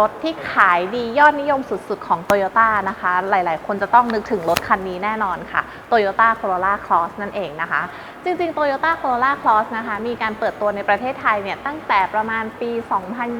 รถที่ขายดียอดนิยมสุดๆ ของ Toyota นะคะ หลายๆ คนจะต้องนึกถึงรถคันนี้แน่นอนค่ะ Toyota Corolla Cross นั่นเองนะคะ จริงๆ Toyota Corolla Cross นะคะ มีการเปิดตัวในประเทศไทยเนี่ยตั้งแต่ประมาณปี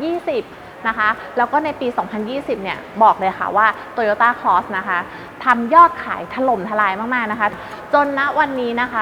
2020นะคะแล้วก็ในปี 2020 เนี่ย บอกเลยค่ะว่า Toyota Cross นะคะ ทำยอดขายถล่มทลายมากๆนะคะ จนณวันนี้นะคะ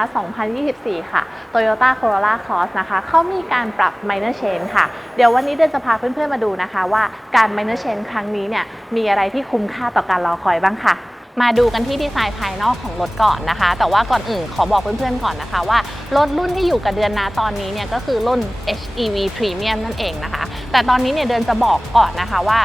2024 ค่ะ Toyota Corolla Cross นะคะเขามีการปรับ minor change ค่ะ เดี๋ยววันนี้เดินจะพาเพื่อนๆมาดูนะคะ ว่าการ minor change ครั้งนี้เนี่ยมีอะไรที่คุ้มค่าต่อการรอคอยบ้างค่ะมาดูกันที่ดีไซน์ภายนอกของรถก่อนนะคะ แต่ว่าก่อนอื่นขอบอกเพื่อนๆก่อนนะคะ ว่ารถรุ่นที่อยู่กับเดือนนะตอนนี้เนี่ยก็คือรุ่น HEV Premium นั่นเองนะคะ แต่ตอนนี้เนี่ยเดินจะบอกก่อนนะคะว่า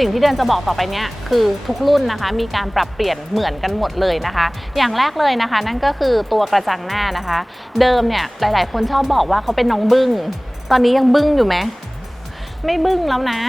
สิ่งที่เดินจะบอกต่อไปเนี้ยคือทุกรุ่นนะคะ มีการปรับเปลี่ยนเหมือนกันหมดเลยนะคะ อย่างแรกเลยนะคะ นั่นก็คือตัวกระจังหน้านะคะ เดิมเนี่ยหลาย ๆ คนชอบบอกว่าเขาเป็นน้องบึ้ง ตอนนี้ยังบึ้งอยู่ไหมไม่บึ้งแล้วนะ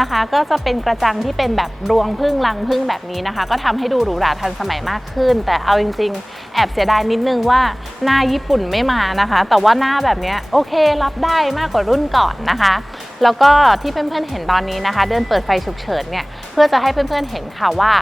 นะคะ ก็จะเป็นกระจังที่เป็นแบบรวงพึ่งรังพึ่งแบบนี้นะคะ ก็ทำให้ดูหรูหราทันสมัยมากขึ้น แต่เอาจริง ๆ แอบเสียดายนิดนึงว่าหน้าญี่ปุ่นไม่มานะคะ แต่ว่าหน้าแบบเนี้ยโอเครับได้มากกว่ารุ่นก่อนนะคะ แล้วก็ที่เพื่อนๆเห็นตอนนี้นะคะ เดินเปิดไฟฉุกเฉินเนี่ยเพื่อจะให้เพื่อนๆเห็นค่ะว่า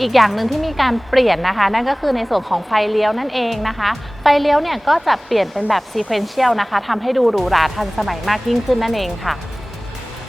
อีกอย่างหนึ่งที่มีการเปลี่ยนนะคะ นั่นก็คือในส่วนของไฟเลี้ยวนั่นเองนะคะ ไฟเลี้ยวเนี่ยก็จะเปลี่ยนเป็นแบบ sequential นะคะทำให้ดูหรูหราทันสมัยมากยิ่งขึ้นนั่นเองค่ะ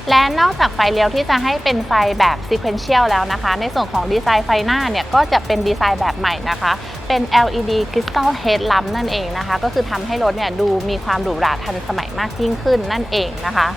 และนอกจากไฟเลี้ยวที่จะให้เป็นไฟแบบ sequential แล้วนะคะ ในส่วนของดีไซน์ไฟหน้าเนี่ยก็จะเป็นดีไซน์แบบใหม่นะคะ เป็น LED crystal headlamp นั่นเองนะคะ ก็คือทำให้รถเนี่ยดูมีความหรูหราทันสมัยมากยิ่งขึ้นนั่นเองนะคะ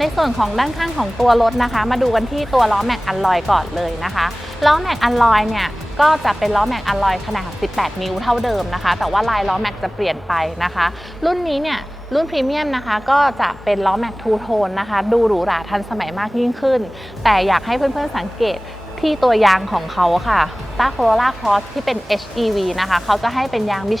ในส่วนของด้านข้างของตัวรถนะคะ มาดูกันที่ตัวล้อแม็กอัลลอยก่อนเลยนะคะล้อแม็กอัลลอยเนี่ยก็จะเป็นล้อแม็กอัลลอยขนาด 18 นิ้วเท่าเดิมนะคะ แต่ว่าลายล้อแม็กจะเปลี่ยนไปนะคะ รุ่นนี้เนี่ยรุ่นพรีเมียมนะคะ ก็จะเป็นล้อแม็กทูโทนนะคะ ดูหรูหราทันสมัยมากยิ่งขึ้น แต่อยากให้เพื่อนๆสังเกตที่ตัวยางของเขาค่ะต้าโคโรล่าครอสที่เป็น HEV นะคะ เขาจะให้เป็นยางมิ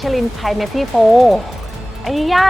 ชลินไพรเมซี่โฟไอ้ย่า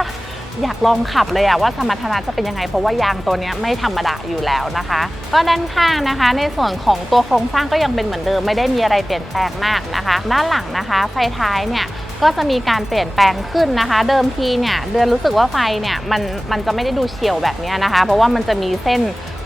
อยากลองขับเลยอะว่าสมรรถนะจะเป็นยังไง เพราะว่ายางตัวนี้ไม่ธรรมดาอยู่แล้วนะคะ ก็ด้านข้างนะคะ ในส่วนของตัวโครงสร้างก็ยังเป็นเหมือนเดิมไม่ได้มีอะไรเปลี่ยนแปลงมากนะคะ ด้านหลังนะคะ ไฟท้ายเนี่ยก็จะมีการเปลี่ยนแปลงขึ้นนะคะ เดิมทีเนี่ยเดือนรู้สึกว่าไฟเนี่ยมันมันจะไม่ได้ดูเฉียวแบบนี้นะคะ เพราะว่ามันจะมีเส้น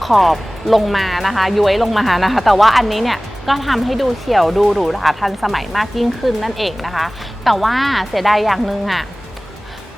ขอบลงมานะคะย้วยลงมานะคะ แต่ว่าอันนี้เนี่ยก็ทำให้ดูเฉียวดูหรูหราทันสมัยมากยิ่งขึ้นนั่นเองนะคะ แต่ว่าเสียดายอย่างหนึ่งอะ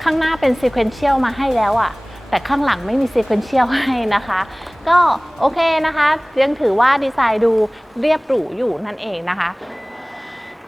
ข้างหน้าเป็น sequential มาให้แล้วอะ่ะแต่ข้างหลังไม่มี sequential ให้นะคะ ก็โอเคนะคะยังถือว่าดีไซน์ดูเรียบหรูอยู่นั่นเองนะคะ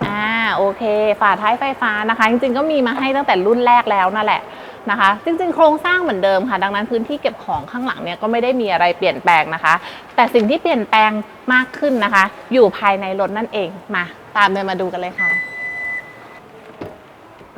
อ่าโอเค ฝาท้ายไฟฟ้านะคะ จริงๆก็มีมาให้ตั้งแต่รุ่นแรกแล้วนั่นแหละนะคะ จริงๆ โครงสร้างเหมือนเดิมค่ะ ดังนั้นพื้นที่เก็บของข้างหลังเนี่ยก็ไม่ได้มีอะไรเปลี่ยนแปลงนะคะ แต่สิ่งที่เปลี่ยนแปลงมากขึ้นนะคะ อยู่ภายในรถนั่นเองมา ตามเดินมาดูกันเลยค่ะ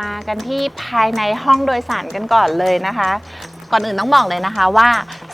มากันที่ภายในห้องโดยสารกันก่อนเลยนะคะ ก่อนอื่นต้องบอกเลยนะคะว่า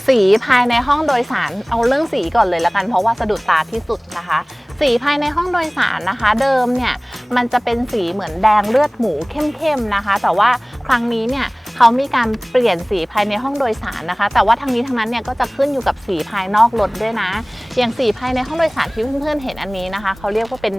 สีภายในห้องโดยสารเอาเรื่องสีก่อนเลยละกันเพราะว่าสะดุดตาที่สุดนะคะ สีภายในห้องโดยสารนะคะ เดิมเนี่ยมันจะเป็นสีเหมือนแดงเลือดหมูเข้มๆนะคะ แต่ว่าครั้งนี้เนี่ย เขามีการเปลี่ยนสีภายในห้องโดยสารนะคะ แต่ว่าทั้งนี้ทั้งนั้นเนี่ยก็จะขึ้นอยู่กับสีภายนอกรถด้วยนะ อย่างสีภายในห้องโดยสารที่เพื่อนๆเห็นอันนี้นะคะ เขาเรียกว่าเป็น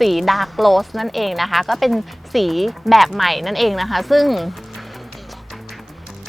สีดาร์กโรสนั่นเองนะคะ ก็เป็นสีแบบใหม่นั่นเองนะคะ ซึ่ง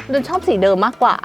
เดินชอบสีเดิมมากกว่า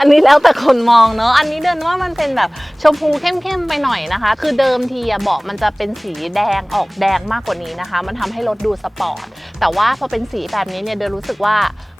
อันนี้แล้วแต่คนมองเนอะอันนี้เดินว่ามันเป็นแบบชมพูเข้มๆไปหน่อยนะคะ คือเดิมทีอะเบาะมันจะเป็นสีแดงออกแดงมากกว่านี้นะคะ มันทำให้รถดูสปอร์ต แต่ว่าพอเป็นสีแบบนี้เนี่ยเดินรู้สึกว่า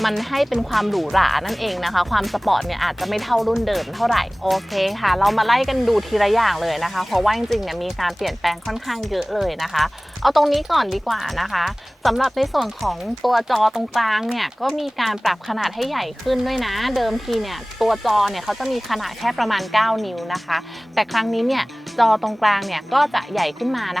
มันให้เป็นความหรูหรานั่นเองนะคะ ความสปอร์ตเนี่ยอาจจะไม่เท่ารุ่นเดิมเท่าไหร่ โอเคค่ะ เรามาไล่กันดูทีละอย่างเลยนะคะ เพราะว่าจริงๆเนี่ยมีการเปลี่ยนแปลงค่อนข้างเยอะเลยนะคะ เอาตรงนี้ก่อนดีกว่านะคะสำหรับในส่วนของตัวจอตรงกลางเนี่ยก็มีการปรับขนาดให้ใหญ่ขึ้นด้วยนะ เดิมทีเนี่ยตัวจอเนี่ยเขาจะมีขนาดแค่ประมาณ 9 นิ้วนะคะ แต่ครั้งนี้เนี่ยจอตรงกลางเนี่ยก็จะใหญ่ขึ้นมาน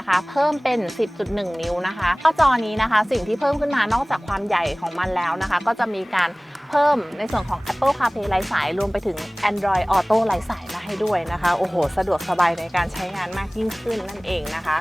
ะคะ เพิ่มเป็น 10.1 นิ้วนะคะก็จอนี้นะคะสิ่งที่เพิ่มขึ้นมานอกจากความใหญ่ของมันแล้วนะคะ ก็จะมีการเพิ่มในส่วนของ Apple CarPlay ไร้สาย รวมไปถึง Android Auto ไร้สายมาให้ด้วยนะคะ โอ้โห สะดวกสบายในการใช้งานมากยิ่งขึ้นนั่นเองนะคะ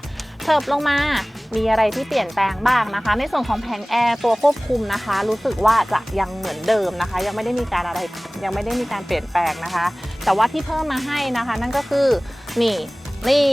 เถิบลงมา มีอะไรที่เปลี่ยนแปลงบ้างนะคะ ในส่วนของแผงแอร์ตัวควบคุมนะคะ รู้สึกว่าจะยังเหมือนเดิมนะคะ ยังไม่ได้มีการอะไรยังไม่ได้มีการเปลี่ยนแปลงนะคะ แต่ว่าที่เพิ่มมาให้นะคะ นั่นก็คือนี่นี่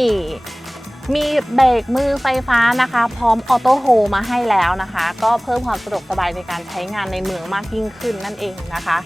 มีเบรกมือไฟฟ้านะคะ พร้อมออโต้โฮมาให้แล้วนะคะ ก็เพิ่มความสะดวกสบายในการใช้งานในเมืองมากยิ่งขึ้นนั่นเองนะคะ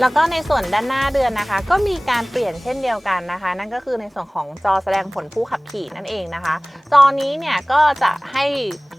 แล้วก็ในส่วนด้านหน้าเดือนนะคะ ก็มีการเปลี่ยนเช่นเดียวกันนะคะ นั่นก็คือในส่วนของจอแสดงผลผู้ขับขี่นั่นเองนะคะ จอนี้เนี่ยก็จะให้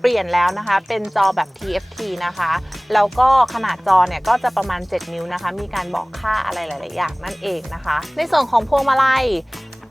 เปลี่ยนแล้วนะคะ เป็นจอแบบ TFT นะคะ แล้วก็ขนาดจอเนี่ยก็จะประมาณ 7 นิ้วนะคะ มีการบอกค่าอะไรหลาย ๆ อย่างนั่นเองนะคะ ในส่วนของพวงมาลัย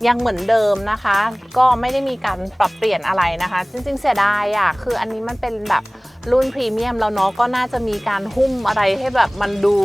ยังเหมือนเดิมนะคะ ก็ไม่ได้มีการปรับเปลี่ยนอะไรนะคะ จริง ๆ เสียดายอะคืออันนี้มันเป็นแบบรุ่นพรีเมียมแล้วเนาะก็น่าจะมีการหุ้มอะไรให้แบบมันดู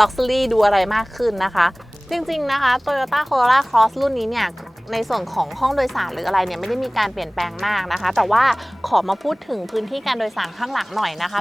ลักซ์รี่ดูอะไรมากขึ้นนะคะ จริงๆนะคะ Toyota Corolla Cross รุ่นนี้เนี่ยในส่วนของห้องโดยสารหรืออะไรเนี่ยไม่ได้มีการเปลี่ยนแปลงมากนะคะ แต่ว่าขอมาพูดถึงพื้นที่การโดยสารข้างหลังหน่อยนะคะ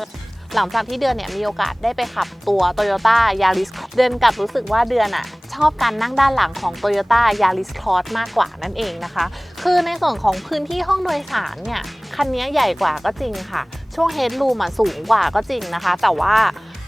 หลังจากที่เดือนเนี่ยมีโอกาสได้ไปขับตัว Toyota Yaris เดือนกลับรู้สึกว่าเดือนอะชอบการนั่งด้านหลังของ Toyota Yaris Cross มากกว่านั่นเองนะคะ คือในส่วนของพื้นที่ห้องโดยสารเนี่ย คันนี้ใหญ่กว่าก็จริงค่ะ ช่วง headroom อะสูงกว่าก็จริงนะคะ แต่ว่า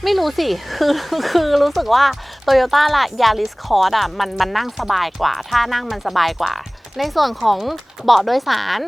ไม่รู้สิ คือคือรู้สึกว่า Toyota ละ Yaris Cross อะมันมันนั่งสบายกว่า ถ้านั่งมันสบายกว่า ในส่วนของเบาะโดยสาร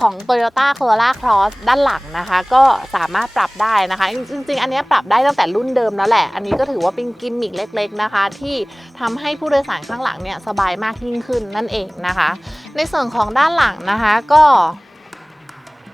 ของ Toyota Corolla Cross ด้านหลังนะคะ ก็สามารถปรับได้นะคะ จริง ๆ อันนี้ปรับได้ตั้งแต่รุ่นเดิมแล้วแหละ อันนี้ก็ถือว่าเป็นกิมมิคเล็ก ๆ นะคะ ที่ทำให้ผู้โดยสารข้างหลังเนี่ยสบายมากยิ่งขึ้นนั่นเองนะคะ ในส่วนของด้านหลังนะคะก็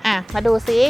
อะมาดูซิ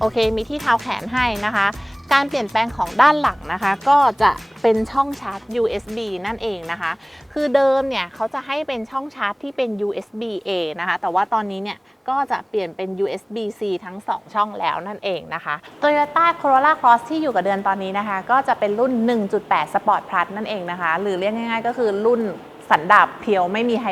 โอเค มีที่เท้าแขนให้นะคะ การเปลี่ยนแปลงของด้านหลังนะคะ ก็จะเป็นช่องชาร์จ USB นั่นเองนะคะ คือเดิมเนี่ยเขาจะให้เป็นช่องชาร์จที่เป็น USB A นะคะ แต่ว่าตอนนี้เนี่ยก็จะเปลี่ยนเป็น USB C ทั้ง 2 ช่องแล้วนั่นเองนะคะ Toyota Corolla Cross ที่อยู่กับเดือนตอนนี้นะคะ ก็จะเป็นรุ่น 1.8 Sport Plus นั่นเองนะคะ หรือเรียกง่ายๆ ก็คือรุ่นสันดาบเพียวไม่มีไฮ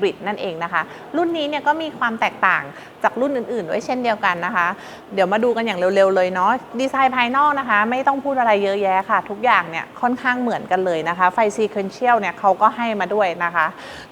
บริดนั่นเองนะคะ รุ่นนี้เนี่ยก็มีความแตกต่าง จากรุ่นอื่นๆ ด้วยเช่นเดียวกันนะคะ เดี๋ยวมาดูกันอย่างเร็วๆเลยเนาะดีไซน์ภายนอกนะคะ ไม่ต้องพูดอะไรเยอะแยะค่ะ ทุกอย่างเนี่ยค่อนข้างเหมือนกันเลยนะคะ ไฟซีเควนเชียลเนี่ยเขาก็ให้มาด้วยนะคะ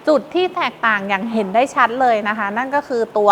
จุดที่แตกต่างอย่างเห็นได้ชัดเลยนะคะ นั่นก็คือตัว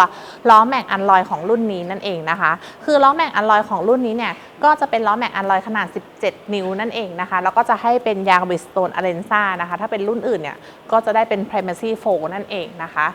ล้อแม็กอันลอยของรุ่นนี้นั่นเองนะคะ คือล้อแม็กอันลอยของรุ่นนี้เนี่ยก็จะเป็นล้อแม็กอันลอยขนาด 17 นิ้วนั่นเองนะคะ แล้วก็จะให้เป็นยางบริสโตนอเลนซ่านะคะ ถ้าเป็นรุ่นอื่นเนี่ยก็จะได้เป็น Primacy 4นั่นเองนะคะ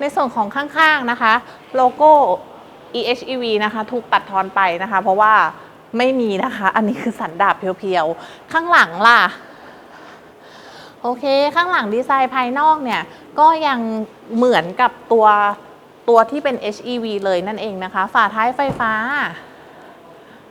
ในส่วนของข้างๆนะคะ โลโก้ EHEV นะคะ ถูกตัดทอนไปนะคะ เพราะว่าไม่มีนะคะ อันนี้คือสันดาบเพียวๆ ข้างหลังล่ะ โอเค ข้างหลังดีไซน์ภายนอกเนี่ย ก็ยังเหมือนกับตัวตัวที่เป็น HEV เลยนั่นเองนะคะ ฝาท้ายไฟฟ้า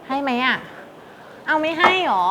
ให้ไหมอะ เอาไม่ให้หรอ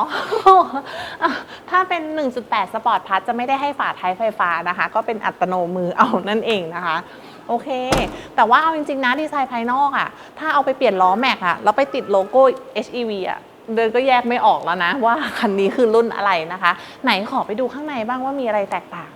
ถ้าเป็น 1.8 สปอร์ตพัทจะไม่ได้ให้ฝาท้ายไฟฟ้านะคะ ก็เป็นอัตโนมือเอานั่นเองนะคะ โอเค แต่ว่าเอาจริง ๆ นะดีไซน์ภายนอกอะ่ะ ถ้าเอาไปเปลี่ยนล้อแม็กอะแล้วไปติดโลโก้ HEV อะ่ะเดินก็แยกไม่ออกแล้วนะ ว่าคันนี้คือรุ่นอะไรนะคะ ไหนขอไปดูข้างในบ้างว่ามีอะไรแตกต่าง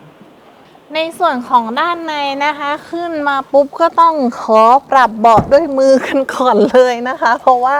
ในส่วนของด้านในนะคะ ขึ้นมาปุ๊บก็ต้องขอปรับเบาะด้วยมือกันก่อนเลยนะคะ เพราะว่า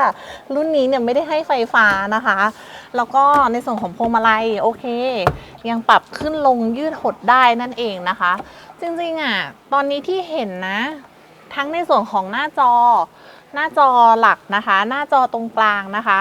รุ่นนี้เนี่ยไม่ได้ให้ไฟฟ้านะคะ แล้วก็ในส่วนของพวงมาลัยโอเค ยังปรับขึ้นลงยืดหดได้นั่นเองนะคะ จริงๆอะตอนนี้ที่เห็นนะ ทั้งในส่วนของหน้าจอ หน้าจอหลักนะคะ หน้าจอตรงกลางนะคะ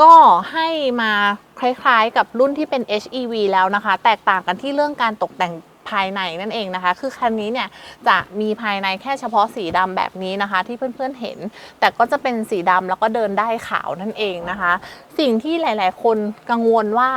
ก็ให้มาคล้ายๆกับรุ่นที่เป็น HEV แล้วนะคะ แตกต่างกันที่เรื่องการตกแต่ง ภายในนั่นเองนะคะ คือคันนี้เนี่ยจะมีภายในแค่เฉพาะสีดำแบบนี้นะคะ ที่เพื่อนๆเห็น แต่ก็จะเป็นสีดำแล้วก็เดินได้ขาวนั่นเองนะคะ สิ่งที่หลายๆ คนกังวลว่า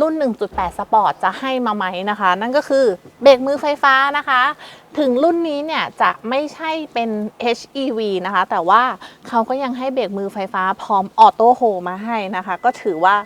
รุ่น 1.8 สปอร์ตจะให้มาไหมนะคะ นั่นก็คือเบรกมือไฟฟ้านะคะ ถึงรุ่นนี้เนี่ยจะไม่ใช่เป็น HEV นะคะ แต่ว่าเขาก็ยังให้เบรกมือไฟฟ้าพร้อมออโต้โฮมาให้นะคะ ก็ถือว่า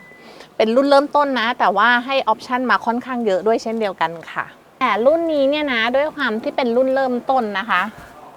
เป็นรุ่นเริ่มต้นนะ แต่ว่าให้ออปชันมาค่อนข้างเยอะด้วยเช่นเดียวกันค่ะ แต่รุ่นนี้เนี่ยนะด้วยความที่เป็นรุ่นเริ่มต้นนะคะ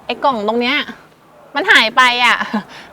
ไอ้กล่องตรงเนี้ย มันหายไปอะ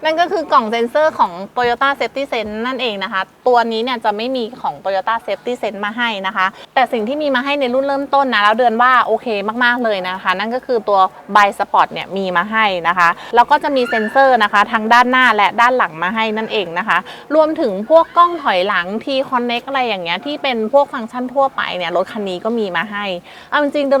นั่นก็คือกล่องเซ็นเซอร์ของ Toyota Safety Sense นั่นเองนะคะ ตัวนี้เนี่ยจะไม่มีของ Toyota Safety Sense มาให้นะคะ แต่สิ่งที่มีมาให้ในรุ่นเริ่มต้นนะ แล้วเดือนว่าโอเคมากๆเลยนะคะ นั่นก็คือตัว By Spot เนี่ยมีมาให้นะคะ แล้วก็จะมีเซ็นเซอร์นะคะ ทั้งด้านหน้าและด้านหลังมาให้นั่นเองนะคะ รวมถึงพวกกล้องถอยหลัง T Connect อะไรอย่างเงี้ยที่เป็นพวกฟังก์ชันทั่วไปเนี่ยรถคันนี้ก็มีมาให้เอาจริงๆเดน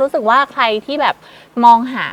รู้สึกว่าใครที่แบบมองหา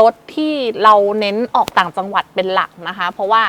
รถที่เราเน้นออกต่างจังหวัดเป็นหลักนะคะ เพราะว่า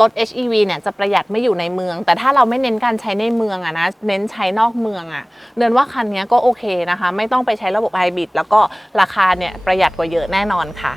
รถ HEV เนี่ยจะประหยัดไม่อยู่ในเมือง แต่ถ้าเราไม่เน้นการใช้ในเมืองอะนะเน้นใช้นอกเมืองอะเดินว่าคันนี้ก็โอเคนะคะ ไม่ต้องไปใช้ระบบไฮบริดแล้วก็ราคาเนี่ยประหยัดกว่าเยอะแน่นอนค่ะ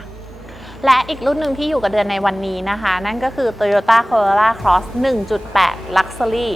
และอีกรุ่นหนึ่งที่อยู่กับเดือนในวันนี้นะคะ นั่นก็คือ Toyota Corolla Cross 1.8 Luxury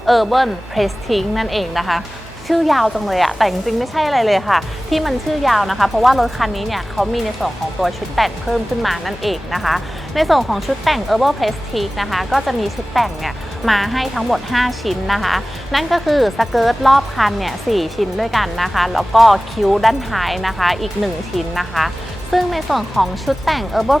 Urban Prestige นั่นเองนะคะ ชื่อยาวจังเลยอะแต่จริงๆไม่ใช่อะไรเลยค่ะ ที่มันชื่อยาวนะคะ เพราะว่ารถคันนี้เนี่ยเขามีในส่วนของตัวชุดแต่งเพิ่มขึ้นมานั่นเองนะคะ ในส่วนของชุดแต่ง Herbal Prestige นะคะ ก็จะมีชุดแต่งเนี่ยมาให้ทั้งหมด 5 ชิ้นนะคะ นั่นก็คือสเกิร์ตรอบคันเนี่ย4ชิ้นด้วยกันนะคะ แล้วก็คิ้วด้านท้ายนะคะ อีก 1 ชิ้นนะคะซึ่งในส่วนของชุดแต่ง Herbal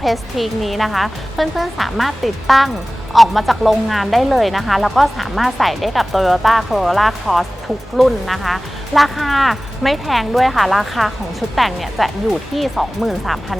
Prestige นี้นะคะ เพื่อนๆสามารถติดตั้ง ออกมาจากโรงงานได้เลยนะคะ แล้วก็สามารถใส่ได้กับ Toyota Corolla Cross ทุกรุ่นนะคะ ราคาไม่แพงด้วยค่ะ ราคาของชุดแต่งเนี่ยจะอยู่ที่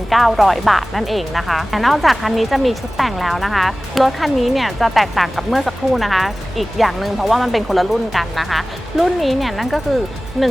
23,900 บาทนั่นเองนะคะแต่นอกจากคันนี้จะมีชุดแต่งแล้วนะคะ รถคันนี้เนี่ยจะแตกต่างกับเมื่อสักครู่นะคะ อีกอย่างหนึ่งเพราะว่ามันเป็นคนละรุ่นกันนะคะ รุ่นนี้เนี่ยนั่นก็คือ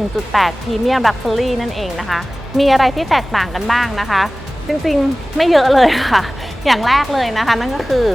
1.8 Premium Luxury นั่นเองนะคะ มีอะไรที่แตกต่างกันบ้างนะคะ จริงๆไม่เยอะเลยค่ะ อย่างแรกเลยนะคะ นั่นก็คือ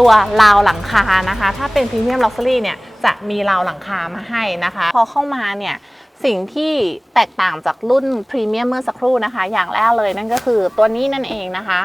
ตัวราวหลังคานะคะ ถ้าเป็นพรีเมียมล็อกซี่เนี่ยจะมีราวหลังคามาให้นะคะ พอเข้ามาเนี่ยสิ่งที่แตกต่างจากรุ่นพรีเมียมเมื่อสักครู่นะคะ อย่างแรกเลยนั่นก็คือตัวนี้นั่นเองนะคะ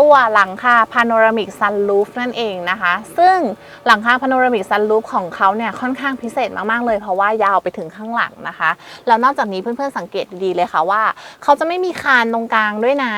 ตัวหลังคาพาโนรามิกซันลูฟนั่นเองนะคะ ซึ่งหลังคาพาโนรามิกซันลูฟของเขาเนี่ยค่อนข้างพิเศษมากๆเลยเพราะว่ายาวไปถึงข้างหลังนะคะ แล้วนอกจากนี้เพื่อนๆสังเกตดีๆเลยค่ะว่า เขาจะไม่มีคานตรงกลางด้วยนะ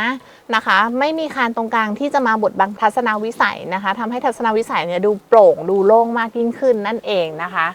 นะคะ ไม่มีคานตรงกลางที่จะมาบดบังทัศนวิสัยนะคะทำให้ทัศนวิสัยเนี่ยดูโปร่งดูโล่งมากยิ่งขึ้นนั่นเองนะคะ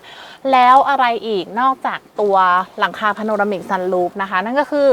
แล้วอะไรอีกนอกจากตัวหลังคาพาโนรามิกซันลูฟนะคะ นั่นก็คือ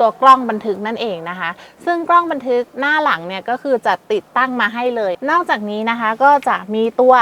ตัวกล้องบันทึกนั่นเองนะคะ ซึ่งกล้องบันทึกหน้าหลังเนี่ยก็คือจะติดตั้งมาให้เลย นอกจากนี้นะคะก็จะมีตัว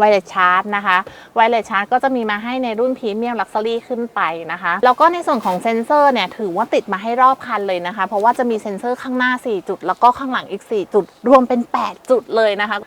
ไวเลสชาร์จนะคะไวเลสชาร์จก็จะมีมาให้ในรุ่นพรีเมียมลักซ์รี่ขึ้นไปนะคะ แล้วก็ในส่วนของเซ็นเซอร์เนี่ยถือว่าติดมาให้รอบคันเลยนะคะ เพราะว่าจะมีเซ็นเซอร์ข้างหน้า 4 จุด แล้วก็ข้างหลังอีก 4 จุด รวมเป็น 8 จุดเลยนะคะ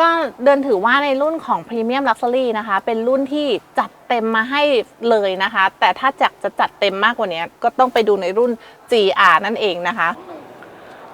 ก็เดินถือว่าในรุ่นของพรีเมียมลักซ์รี่นะคะ เป็นรุ่นที่จัดเต็มมาให้เลยนะคะ แต่ถ้าจักจะจัดเต็มมากกว่านี้ก็ต้องไปดูในรุ่น GR นั่นเองนะคะ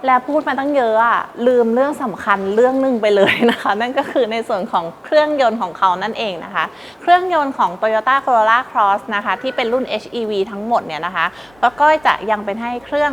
และพูดมาตั้งเยอะอะลืมเรื่องสำคัญเรื่องหนึ่งไปเลยนะคะ นั่นก็คือในส่วนของเครื่องยนต์ของเขานั่นเองนะคะ เครื่องยนต์ของ Toyota Corolla Cross นะคะที่เป็นรุ่น HEV ทั้งหมดเนี่ยนะคะแล้วก็จะยังเป็นให้เครื่อง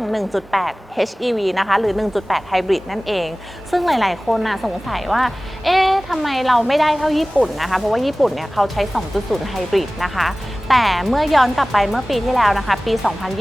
1.8 HEV นะคะหรือ 1.8 Hybrid นั่นเอง ซึ่งหลาย ๆ คนนะสงสัยว่า เอ๊ะทำไมเราไม่ได้เท่าญี่ปุ่นนะคะ เพราะว่าญี่ปุ่นเนี่ยเขาใช้ 2.0 Hybrid นะคะ แต่เมื่อย้อนกลับไปเมื่อปีที่แล้วนะคะ ปี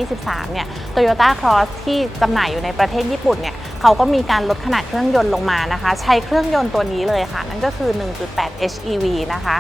2023 เนี่ย Toyota Cross ที่จำหน่ายอยู่ในประเทศญี่ปุ่นเนี่ยเขาก็มีการลดขนาดเครื่องยนต์ลงมานะคะ ใช้เครื่องยนต์ตัวนี้เลยค่ะ นั่นก็คือ 1.8 HEV นะคะ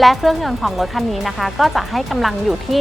และเครื่องยนต์ของรถคันนี้นะคะ ก็จะให้กำลังอยู่ที่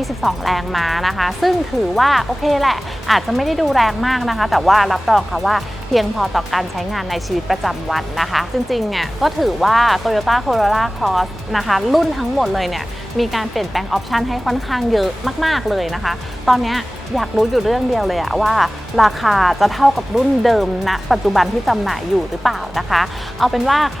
122 แรงม้านะคะ ซึ่งถือว่าโอเคแหละ อาจจะไม่ได้ดูแรงมากนะคะ แต่ว่ารับรองค่ะว่าเพียงพอต่อการใช้งานในชีวิตประจำวันนะคะ จริงๆเนี่ยก็ถือว่า Toyota Corolla Cross นะคะ รุ่นทั้งหมดเลยเนี่ยมีการเปลี่ยนแปลงออปชันให้ค่อนข้างเยอะมาก ๆเลยนะคะ ตอนเนี้ย อยากรู้อยู่เรื่องเดียวเลยอะว่า ราคาจะเท่ากับรุ่นเดิมณปัจจุบันที่จำหน่ายอยู่หรือเปล่านะคะ เอาเป็นว่าใค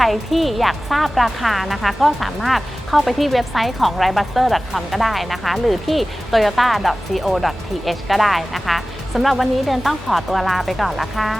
รที่อยากทราบราคานะคะ ก็สามารถเข้าไปที่เว็บไซต์ของ r i b u s t e r c o m ก็ได้นะคะ หรือที่ toyota.co.th ก็ได้นะคะสำหรับวันนี้เดินต้องขอตัวลาไปก่อนละค่ะ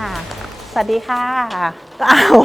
สวัสดีค่ะอ้าว